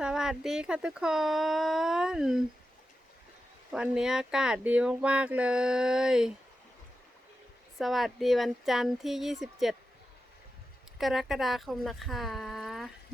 สวัสดีค่ะทุกคน วันนี้อากาศดีมาก ๆ เลย สวัสดีวันจันทร์ที่ 27 กรกฎาคมนะคะ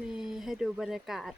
นี่ให้ดูบรรยากาศ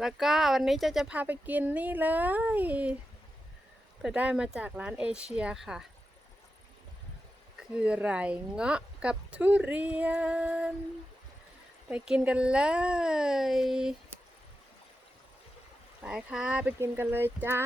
แล้วก็วันนี้จะจะพาไปกินนี่เลยไปได้มาจากร้านเอเชียค่ะ คือไรเงาะกับทุเรียน ไปกินกันเลย ไปค่ะ ไปกินกันเลยจ้า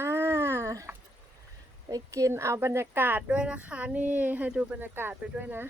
ไปกินเอาบรรยากาศด้วยนะคะ นี่ให้ดูบรรยากาศไปด้วยนะ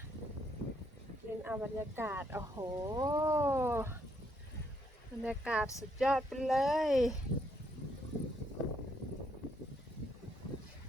กินเอาบรรยากาศ โอ้โห บรรยากาศสุดยอดไปเลย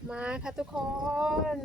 มาค่ะทุกคน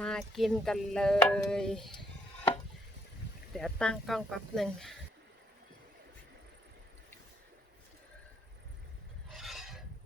มากินกันเลย เดี๋ยวตั้งกล้องแป๊บหนึ่ง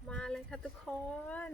มาเลย ค่ะทุกคน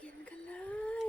กินกันเลย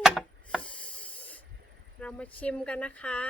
เรามาชิมกันนะคะ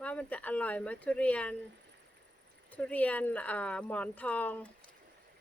ว่ามันจะอร่อยไหมทุเรียน ทุเรียนหมอนทอง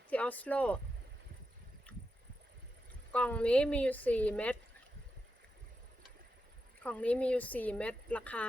ที่ออสโล กล่องนี้มีอยู่ 4 เม็ดกล่องนี้มีอยู่ 4 เม็ดราคา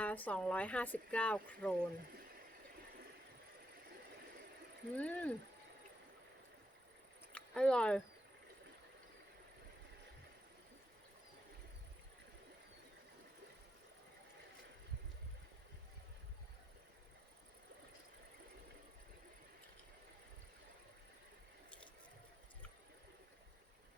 259 โครน อืม อร่อย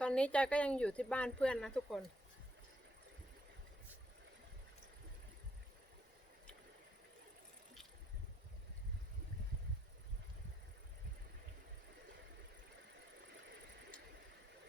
ตอนนี้ใจก็ยังอยู่ที่บ้านเพื่อนนะทุกคน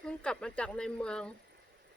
เพิ่งกลับมาจากในเมือง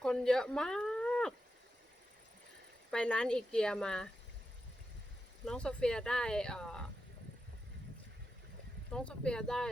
คนเยอะมาก ไปร้านอีเกียมา น้องโซเฟียได้เออน้องโซเฟียได้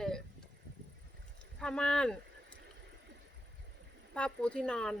ผ้าม่านผ้าปูที่นอน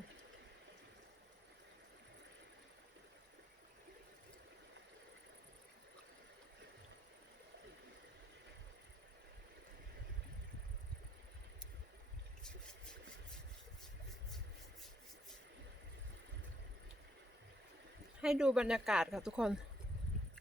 ให้ดูบรรยากาศค่ะทุกคน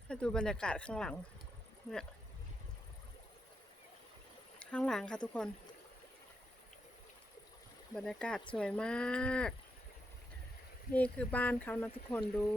ให้ดูบรรยากาศข้างหลัง เนี่ย ข้างหลังค่ะทุกคน บรรยากาศสวยมาก นี่คือบ้านเขานะทุกคนดู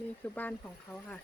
นี่คือบ้านของเขาค่ะ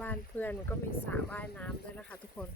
บ้านเพื่อนก็มีสระว่ายน้ำด้วยนะคะทุกคน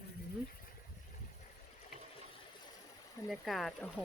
อืมบรรยากาศ โอ้โห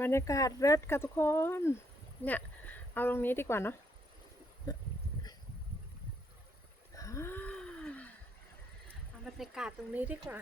บรรยากาศเลิศค่ะทุกคน เนี่ย เอาตรงนี้ดีกว่าเนาะเอาบรรยากาศตรงนี้ดีกว่า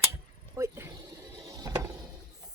โอ๊ย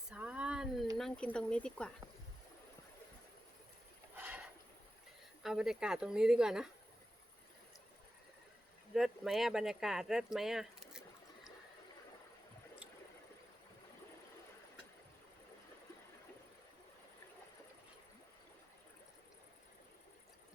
ซ่านนั่งกินตรงนี้ดีกว่า เอาบรรยากาศตรงนี้ดีกว่านะเลิศไหมอะบรรยากาศเลิศไหมอะ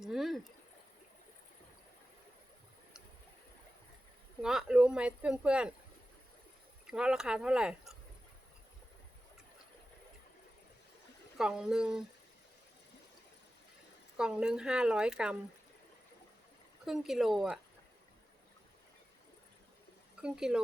เงาะรู้ไหมเพื่อนๆ เงาะราคาเท่าไหร่ กล่องหนึ่ง กล่องหนึ่งห้าร้อยกรัม ครึ่งกิโลอะ ครึ่งกิโล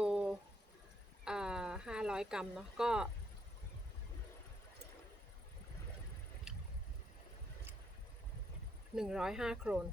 อ่าห้าร้อยกรัมเนาะ ก็ หนึ่งร้อยห้าโครน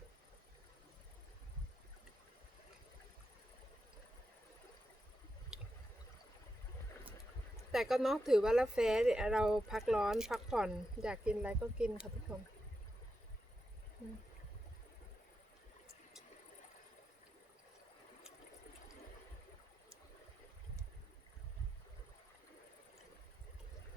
แต่ก็นอกถือว่าละแฟสเนี่ยเราพักร้อนพักผ่อน อยากกินอะไรก็กินค่ะทุกคน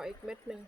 ออีกเม็ดหนึ่ง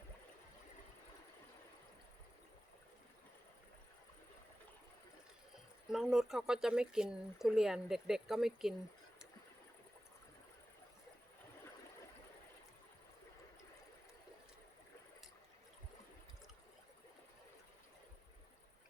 น้องนุชเขาก็จะไม่กินทุเรียนเด็กๆก็ไม่กิน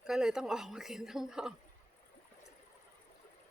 ก็เลยต้องออกมากินข้งนอก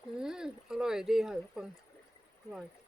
อืม อร่อยดีค่ะทุกคน อร่อย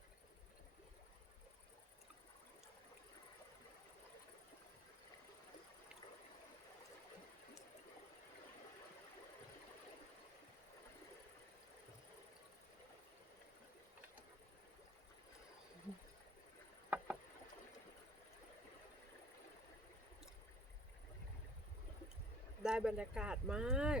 บรรยากาศมาก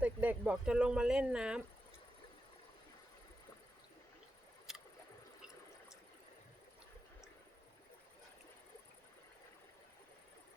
เด็กๆบอกจะลงมาเล่นน้ำ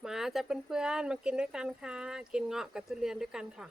มาจะเพื่อนๆมากินด้วยกันค่ะ กินเงาะกับทุเรียนด้วยกันค่ะ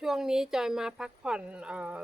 ช่วงนี้จอยมาพักผ่อนเอ่อ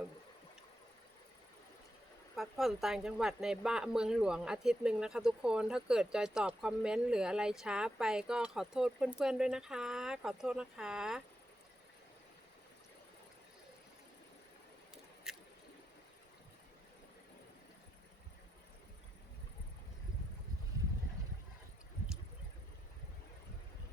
พักผ่อนต่างจังหวัดในบ้านเมืองหลวงอาทิตย์หนึ่งนะคะ ทุกคน ถ้าเกิดจอยตอบคอมเมนต์หรืออะไรช้าไปก็ขอโทษเพื่อนๆด้วยนะคะ ขอโทษนะคะ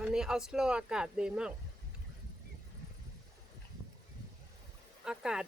วันนี้ออสโลอากาศดีมาก อากาศ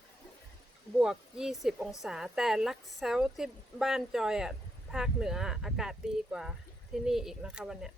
บวก 20 องศา แต่ลักเซลที่บ้านจอยอะภาคเหนืออากาศดีกว่าที่นี่อีกนะคะวันเนี้ย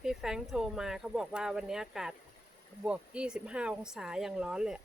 พี่แฟงโทรมาเขาบอกว่าวันนี้อากาศบวก 25 องศาอย่างร้อนเลย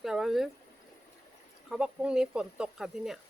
แต่วันนี้เขาบอกพรุ่งนี้ฝนตกค่ะที่เนี่ย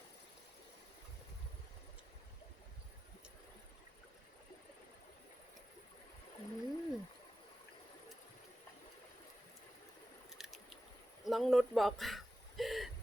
น้องนุชบอก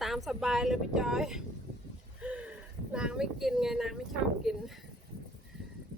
ตามสบายเลยพี่จอย นางไม่กินไงนางไม่ชอบกิน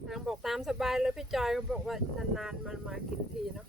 นางบอกตามสบายเลยพี่จอยเขาบอกว่านานๆมันมากินทีเนาะ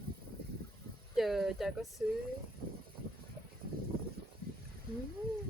เจอจอยก็ซื้อ อืม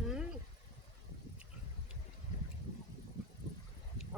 อืม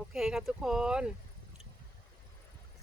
โอเคครับทุกคน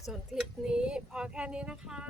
ส่วนคลิปนี้พอแค่นี้นะคะ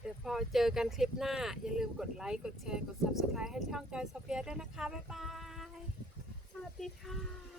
เดี๋ยวพอเจอกันคลิปหน้า อย่าลืมกดไลค์ กดแชร์ กด Subscribe ให้ช่องจอยสเปียด้วยนะคะ บ๊ายบาย สวัสดีค่ะ